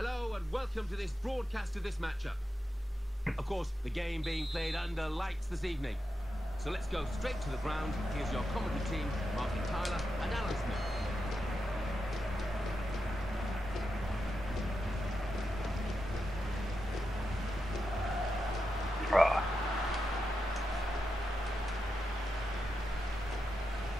Hello and welcome to this broadcast of this matchup. Of course, the game being played under lights this evening. So let's go straight to the ground. Here's your commentary team, Martin Tyler and Alan Smith.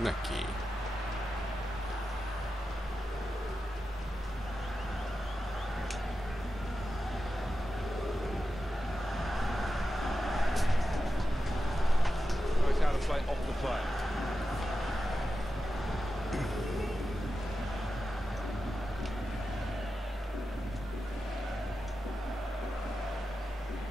Neki.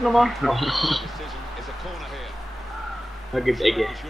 Zurück nochmal. Decision is a corner here. da gibt's Ecke. Echt?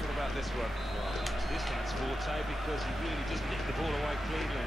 what about this one? This one's forte because he really just nicked the ball away cleanly.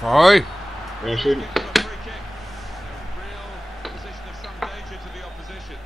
Voll. Ja, schön. Give them a free kick. A real position of some danger to the opposition.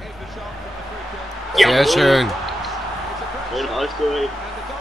Here's the shot from the free kick. Sehr schön. It's a great Schön shot. ausgeholt. And the goal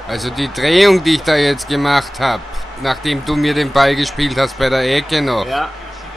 Also die Drehung, die ich da jetzt gemacht habe, nachdem du mir den Ball gespielt hast bei der Ecke noch, Ja,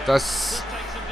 das...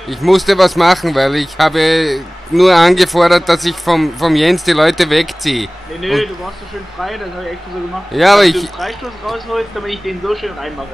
Ich musste was machen, weil ich habe nur angefordert, dass ich vom, vom Jens die Leute wegziehe. nee, nee, du warst so schön frei, das habe ich extra so gemacht. Ja, aber Dass du ich- den Freistoß rausholst, damit ich den so schön reinmache.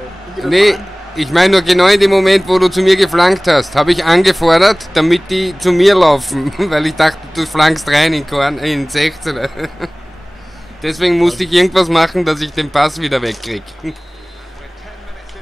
Nee. Ich meine nur genau in dem Moment, wo du zu mir geflankt hast, habe ich angefordert, damit die zu mir laufen, weil ich dachte, du flankst rein in, Korn, in 16. Deswegen musste ich irgendwas machen, dass ich den Pass wieder wegkrieg.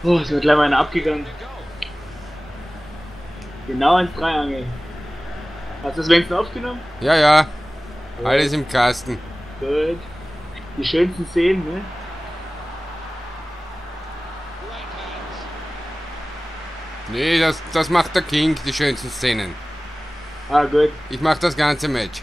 Oh, es wird gleich mal einer abgegangen. Genau ins Dreiangel. Hast du das wenigstens aufgenommen? Ja, ja, alles im Kasten. Gut. Die schönsten Szenen, ne? Nee, das, das macht der King, die schönsten Szenen. Ah, gut. Ich mach das ganze Match.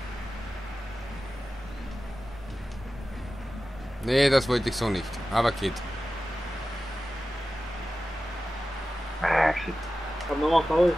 Nee, das wollte ich so nicht. Aber Kid. Komm nochmal faul.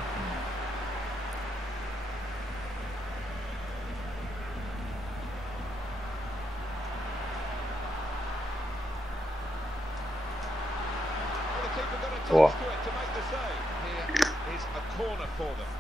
Well, the keeper got a touch Oh. to it to make the save. Here is a corner for them.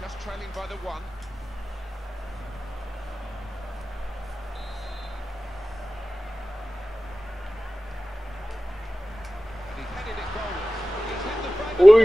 Just trailing by the one. And he headed it goalwards. He's hit the frame. Ui,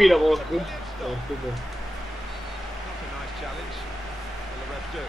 da war was drin. Ja, Not super. a nice challenge. Will the ref do?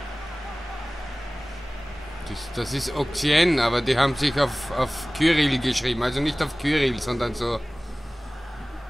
Das, das ist Oxien, aber die haben sich auf, auf Kyrill geschrieben. Also nicht auf Kyrill, sondern so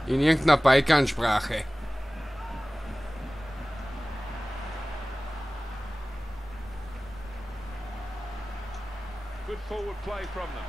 in irgendeiner Balkansprache. Forward play from them.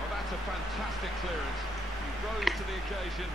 Well, that's a fantastic clearance. He rose to the occasion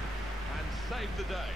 and saved the day.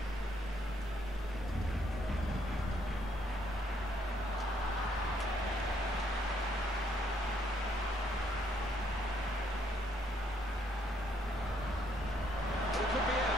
It could be in.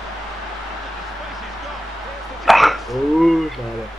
The space he's got. Here's the chance. Oh, schade.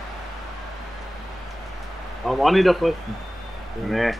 Aber war nicht der Pfosten. Nee.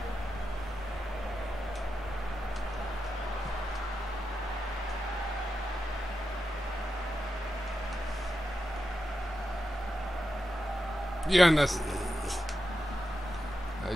Ja, das.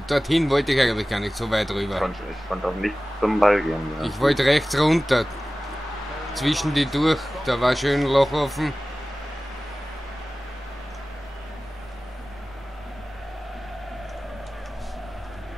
Dorthin wollte ich eigentlich gar nicht so weit rüber. ich konnte auch nicht zum Ball gehen. Ja. Ich wollte rechts runter. Zwischen die durch. Da war schön Loch offen.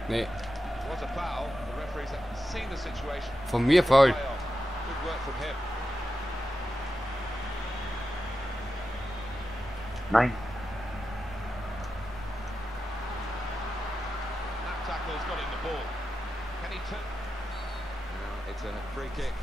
Nee, von mir faul. Nein. tackle's got him the ball. Can he turn? Now it's a free kick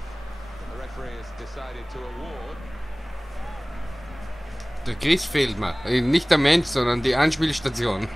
the referee has decided to award. Der Chris fehlt mir. Äh, Nicht der Mensch, sondern die Anspielstation.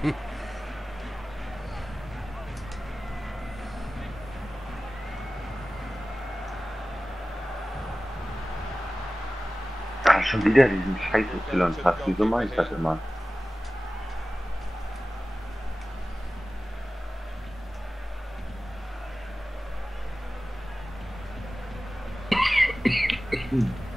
Ah, schon wieder diesen scheiß Y-Pass. Wieso mache ich das immer?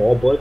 Vorbots.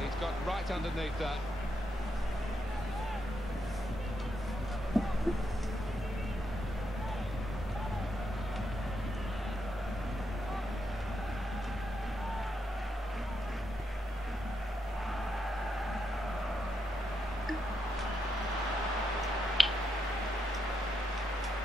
He's got right underneath that.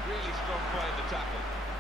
Really strong play in the tackle.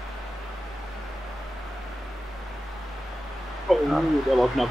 Oh, der war knapp.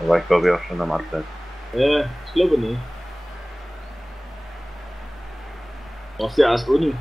Da war ich glaube ich auch schon am Abseits. Äh, ich glaube nicht. Brauchst du ja erst ohne.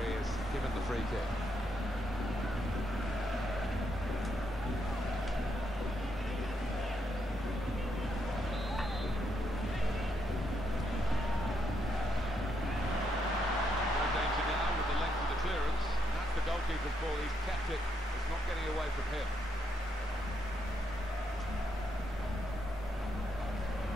Referee has given the free kick.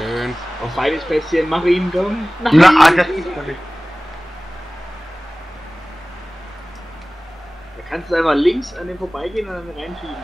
Schön. Auf feines Pässchen, mach ihn, komm. Nein. Na, ah, das ist doch nicht. Da kannst du einfach links an dem vorbeigehen und dann reinschieben.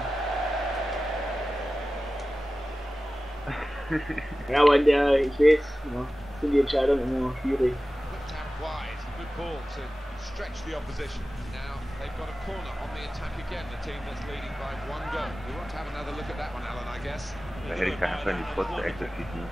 ja, aber in der, ich weiß, ja, sind die Entscheidungen immer schwierig. Out wide. Good ball to stretch the opposition. Now they've got a corner on the attack again, the team that's leading by one goal. We want to have another look at that one, Alan, I guess. Da hätte ich einfach in die kurze Ecke schießen.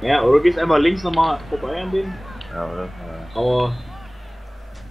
Ja, oder gehst einfach links nochmal vorbei an den. Ja, oder? Ja, Aber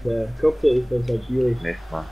der Köpfe ist das halt schwierig. nächstes Mal.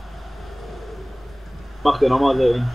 Macht er nochmal so. eng.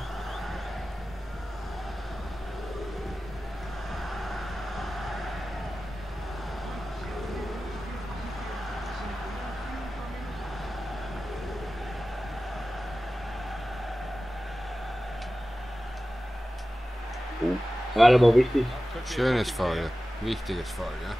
Ja, war wichtig. Schönes Foul. ja. Wichtiges Foul, ja.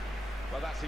Well, that's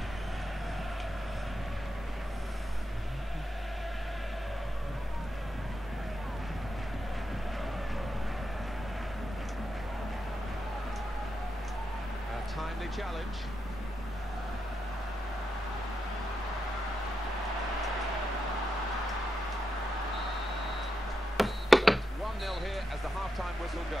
half-time whistle goes.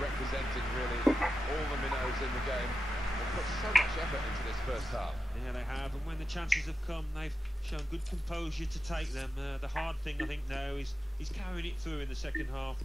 Representing really all the minnows in the game. They've put so much effort into this first half. Yeah, they have. And when the chances have come, they've shown good composure to take them. Uh, the hard thing, I think, now is he's carrying it through in the second half.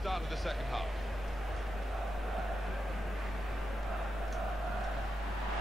start of the second half.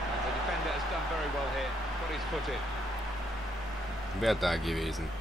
And the defender has done very well here. Got his foot in. Wer da gewesen?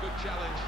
Good challenge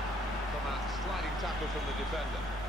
from a sliding tackle from the defender.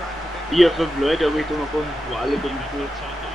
Time to think. vier, fünf Leute habe ich da noch wo alle drin At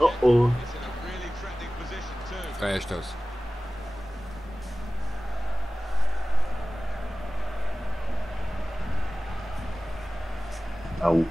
Uh-oh. Finish those. Ow.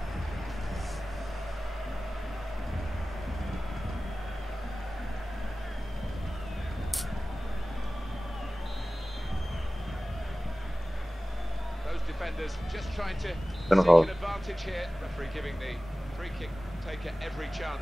Those defenders just trying to take advantage here. Referee giving the free kick.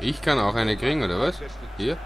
Ich kann auch eine kriegen, oder was? Hier?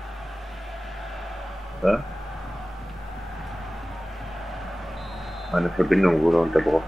Ja? Meine Verbindung wurde unterbrochen.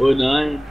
Oh nein.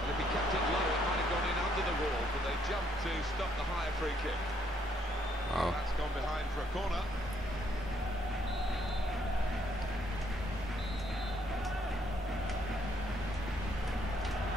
And if he kept it low, it might have gone in under the wall, but they jumped to stop the higher free kick. Wow. That's gone behind for a corner.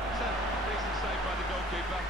That's a decent save by the goalkeeper.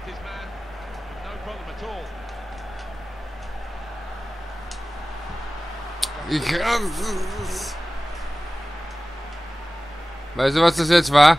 Slapped his man, no problem at all. Ich. Weißt du, was das jetzt war?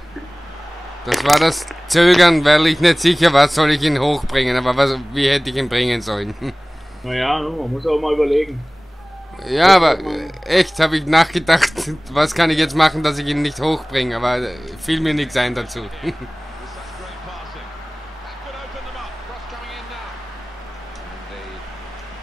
Das war das Zögern, weil ich nicht sicher war, soll ich ihn hochbringen. Aber was, wie hätte ich ihn bringen sollen? Naja, man muss auch mal überlegen. Ja, aber äh, echt habe ich nachgedacht, was kann ich jetzt machen, dass ich ihn nicht hochbringe. Aber äh, fiel mir nichts ein dazu. with such great passing. That could open them up. Cross coming in now. And the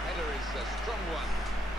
header is a strong one.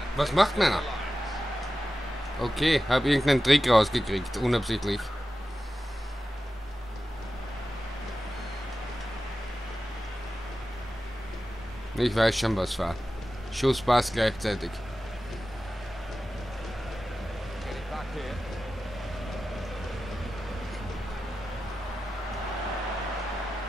And Was macht lines. Okay, habe irgendeinen Trick rausgekriegt, unabsichtlich. Ich weiß schon, was war. Schuss, Pass gleichzeitig.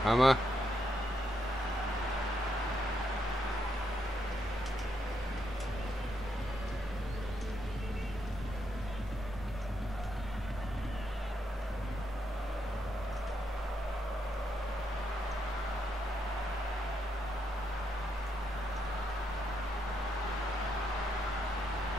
Hammer.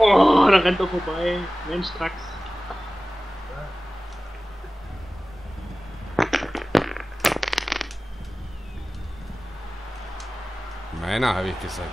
Oh, da rennt er vorbei. Mensch, Trax. Meiner, habe ich gesagt.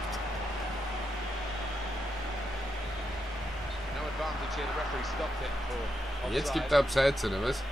No advantage here. The referee stopped it for offside. Jetzt gibt er Abseits, oder was?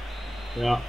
Ja.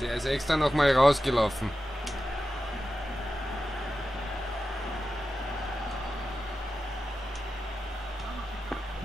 Der ist extra nochmal rausgelaufen.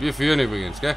Wir führen übrigens, gell?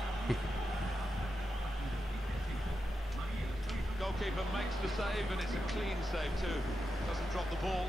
Goalkeeper makes the save and it's a clean save too. Doesn't drop the ball.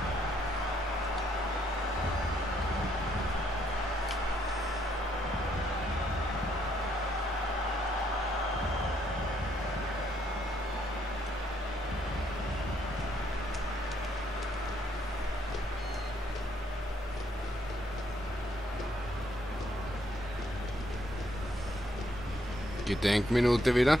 Gedenkminute wieder.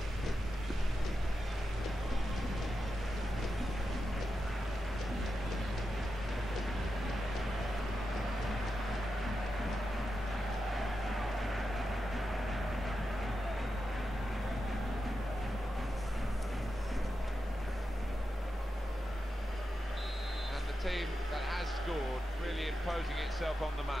Team that has scored really imposing itself on the match.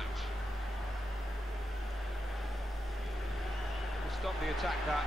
Will stop the attack that.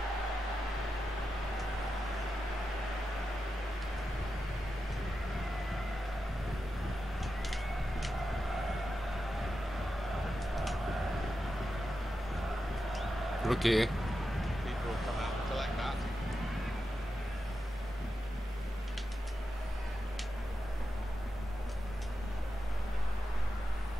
Okay. People will come out and collect that.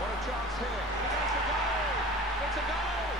What a chance here. And it's a goal! It's a goal!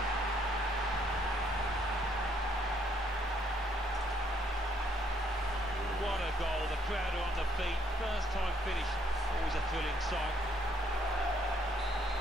What a goal, the crowd are on the feet, first time finish, always a thrilling sight.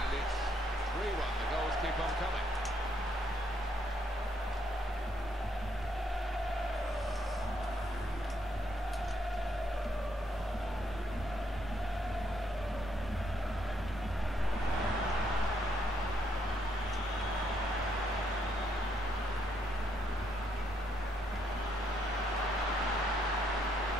And it's 3-1. The goals keep on coming.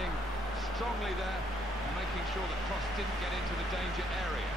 Defending strongly there, and making sure that Cross didn't get into the danger area.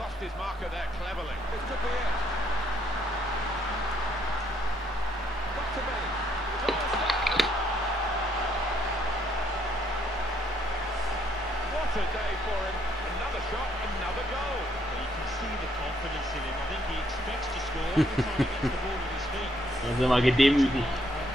Lost his marker there cleverly. This could be it. Got to be. What a day for him. Another shot, another goal. You can see the confidence in him. I think he expects to score every time he gets the ball at his feet. Dann sind wir gedemütigt.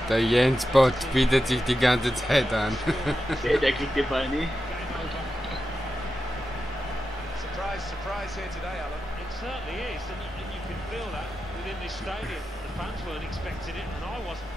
Der Jens Bott bietet sich die ganze Zeit an. Der, der kriegt den Ball nicht. Surprise, surprise here today, Alan. It certainly is, and you, and you can feel that within this stadium. The fans weren't expecting it, and I wasn't.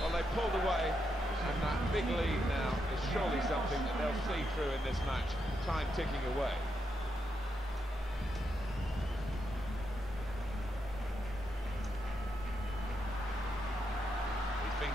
Well, they pulled away, and that big lead now is surely something that they'll see through in this match. Time ticking away.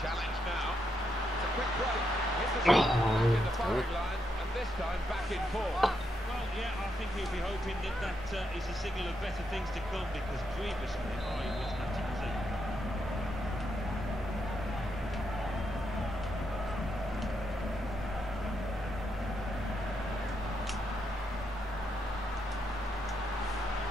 He's being challenged now. It's a quick break. Here's the shot. In the firing line, and this time back in form. Well, yeah, I think he'll be hoping that that uh, is a signal of better things to come because previously, oh, he wasn't happy was?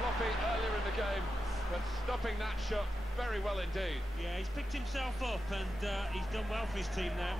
Sloppy earlier in the game, but stopping that shot very well indeed. Yeah, he's picked himself up and uh, he's done well for his team now.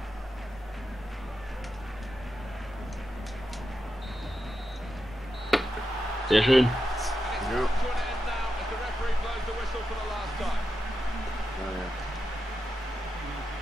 Sehr schön. Last time.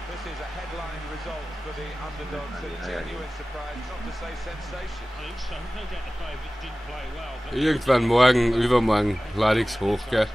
This is a headline result for the underdogs, a genuine surprise, not to say sensation. I think so. No doubt the favourites didn't play well, but Irgendwann morgen, übermorgen lade ich's hoch, gell?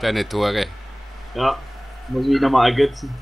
Deine Tore. Ja, muss ich mich nochmal ergötzen.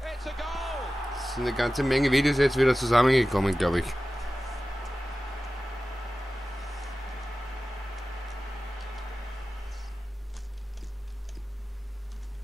It's a goal! Es sind eine ganze Menge Videos jetzt wieder zusammengekommen, glaube ich.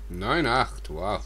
Neun, acht, wow.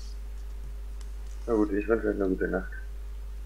Na gut, ich wünsche euch eine gute Nacht.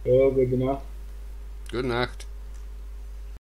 Ja, gute Nacht. Gute Nacht.